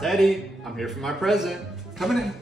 Teddy, I'm here for my present. Coming in.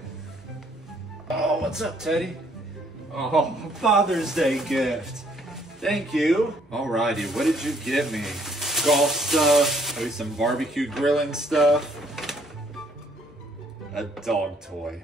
Oh, what's up, Teddy? Oh, Father's Day gift. Thank you. Alrighty, what did you get me? Golf stuff, maybe some barbecue grilling stuff. A dog toy.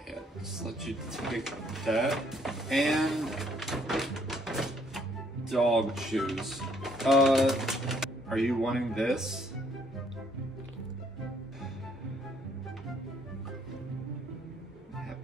Okay, I'll just let you take that. And dog shoes. Uh, are you wanting this?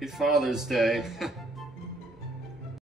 Happy Father's Day.